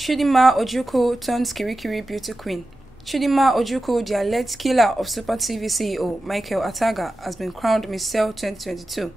Chidinma Ojukwu turns Kirikiri beauty queen. Chidinma Ojukwu, the alleged killer of Super TV CEO Michael Ataga, has been crowned Miss Cell 2022.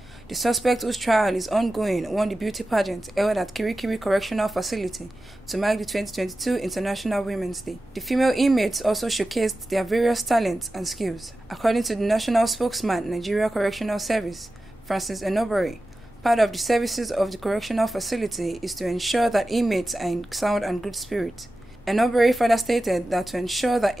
The suspect, whose trial is ongoing, won the beauty pageant held at Kirikiri Correctional Facility to mark the 2022 International Women's Day. The female inmates also showcased their various talents and skills. According to the national spokesman, Nigeria Correctional Service, Francis Enobore, Part of the services of the correctional facility is to ensure that inmates are in sound and good spirits. Enobore further stated that to ensure that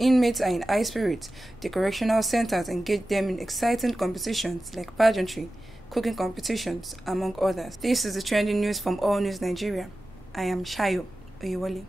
inmates are in high spirits, the correctional centers engage them in exciting competitions like pageantry, cooking competitions, among others. This is the trending news from All News Nigeria. I am Shayo Oyewole.